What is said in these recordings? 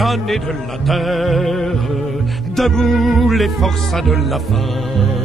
de la terre, debout les forçats de la faim.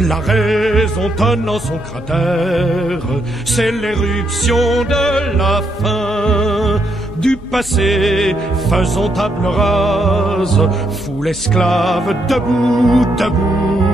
La raison tonnant son cratère, c'est l'éruption de la fin. Du passé, faisons table rase, foule esclave, debout, debout.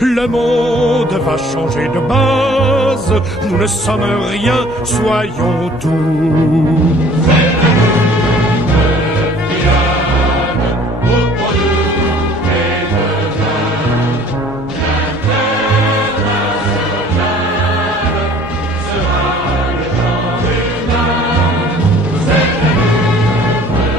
Le monde va changer de base, nous ne sommes rien, soyons tout.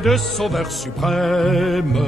De sauveur suprême,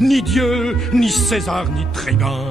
ni Dieu, ni César, ni tribun.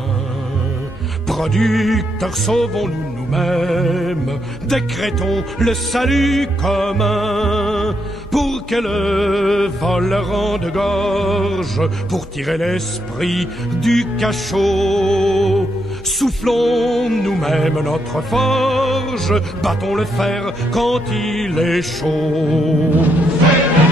Producteurs, sauvons-nous nous-mêmes, décrétons le salut commun. Pour que le vol rende gorge, pour tirer l'esprit du cachot. Soufflons nous-mêmes notre forge, battons le fer quand il est chaud.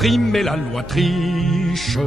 Comprime et la loi triche,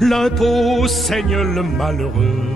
l'impôt saigne le malheureux.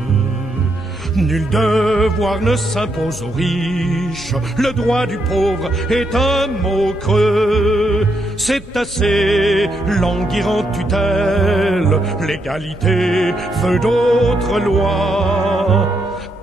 Nul devoir ne s'impose aux riches, le droit du pauvre est un mot creux. C'est assez languir en tutelle, l'égalité veut d'autres lois.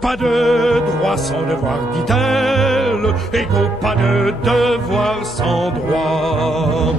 Pas de droit sans devoir, dit-elle, égaux, pas de devoir sans droit.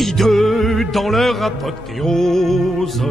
Hideux dans leur apothéose,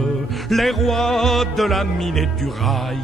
les rois de la mine et du rail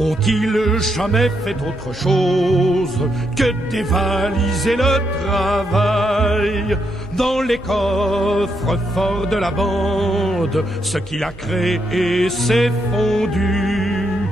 ont-ils jamais fait autre chose que dévaliser le travail dans les coffres forts de la bande? Ce qu'il a créé s'est fondu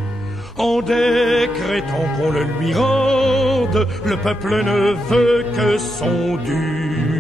en décrétant qu'on le lui rende, le peuple ne veut que son dû.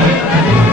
Sing a new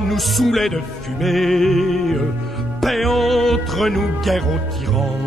nous saoulaient de fumée, paix entre nous, guerre aux tyrans.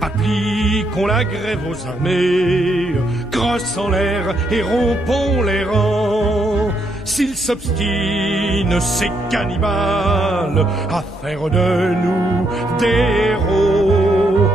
Appliquons la grève aux armées, crosse en l'air et rompons les rangs. S'ils s'obstinent, ces cannibales, à faire de nous des héros,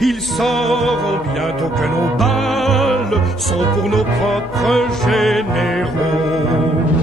ils sauront bientôt que nos balles sont pour nos propres généraux.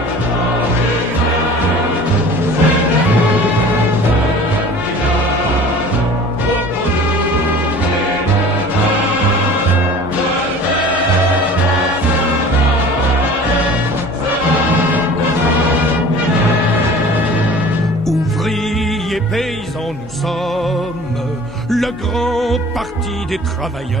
Le grand parti des travailleurs.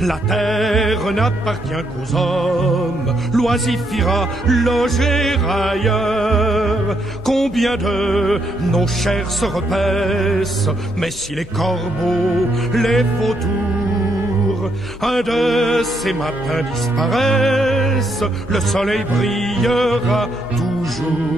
La terre n'appartient qu'aux hommes, l'oisif ira loger ailleurs. Combien de nos chairs se repaissent, mais si les corbeaux, les vautours, un de ces matins disparaissent, le soleil brillera toujours.